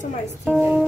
somebody's teeth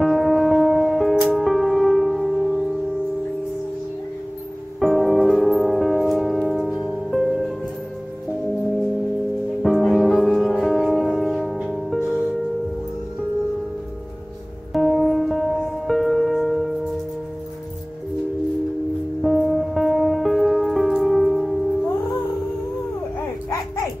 Hey, thank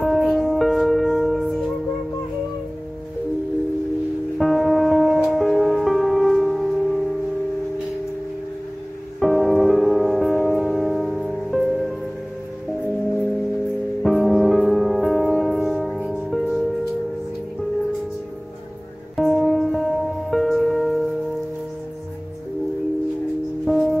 you.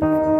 Bye.